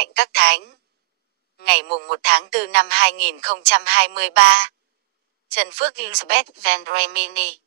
hạnh các thánh. Ngày mùng 1 tháng 4 năm 2023 Trần Phước Elizabeth Van Remini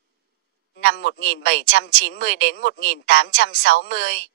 Năm 1790 đến 1860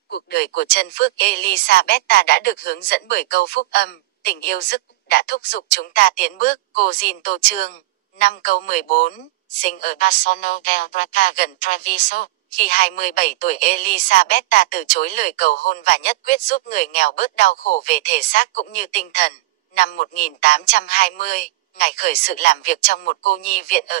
Cuộc đời của Trần Phước Elizabeth ta đã được hướng dẫn bởi câu phúc âm, tình yêu dứt, đã thúc giục chúng ta tiến bước. Cô Jin Tô Trương, năm câu 14, sinh ở Barcelona del Braca gần Treviso. Khi 27 tuổi Elizabeth ta từ chối lời cầu hôn và nhất quyết giúp người nghèo bớt đau khổ về thể xác cũng như tinh thần. Năm 1820, ngài khởi sự làm việc trong một cô nhi viện ở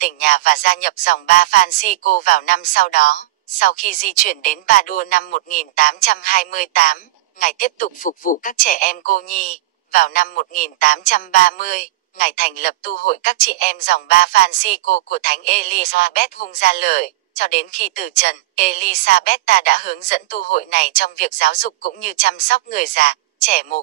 tỉnh nhà và gia nhập dòng ba Francisco vào năm sau đó. Sau khi di chuyển đến Padua năm 1828, ngài tiếp tục phục vụ các trẻ em cô nhi. Vào năm 1830, ngài thành lập tu hội các chị em dòng ba Francisco của Thánh Elizabeth hung gia lợi. Cho đến khi từ trần, Elizabeth ta đã hướng dẫn tu hội này trong việc giáo dục cũng như chăm sóc người già, trẻ mồ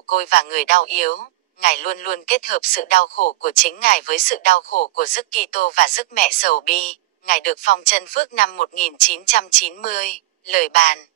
côi và người đau yếu. Ngài luôn luôn kết hợp sự đau khổ của chính Ngài với sự đau khổ của Đức Kitô và Đức Mẹ Sầu Bi. Ngài được phong chân phước năm 1990, lời bàn.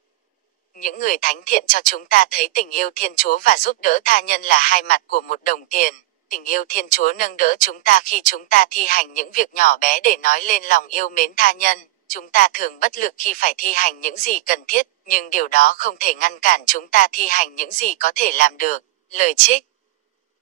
Những người thánh thiện cho chúng ta thấy tình yêu Thiên Chúa và giúp đỡ tha nhân là hai mặt của một đồng tiền. Tình yêu Thiên Chúa nâng đỡ chúng ta khi chúng ta thi hành những việc nhỏ bé để nói lên lòng yêu mến tha nhân. Chúng ta thường bất lực khi phải thi hành những gì cần thiết, nhưng điều đó không thể ngăn cản chúng ta thi hành những gì có thể làm được. Lời trích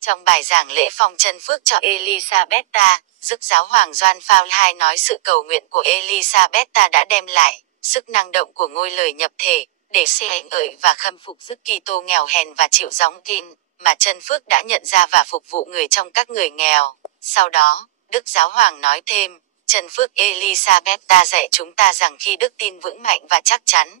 Trong bài giảng lễ phong chân phước cho Elisabetta, Đức giáo hoàng Doan Phao II nói sự cầu nguyện của Elisabetta đã đem lại sức năng động của ngôi lời nhập thể để xe ợi và khâm phục Dứt Kitô nghèo hèn và chịu gióng tin mà chân phước đã nhận ra và phục vụ người trong các người nghèo. Sau đó, Đức Giáo Hoàng nói thêm, chân Phước Elisabetta dạy chúng ta rằng khi đức tin vững mạnh và chắc chắn,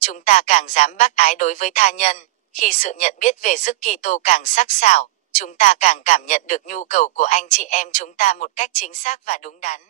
chúng ta càng dám bác ái đối với tha nhân. Khi sự nhận biết về đức Kitô càng sắc sảo, chúng ta càng cảm nhận được nhu cầu của anh chị em chúng ta một cách chính xác và đúng đắn.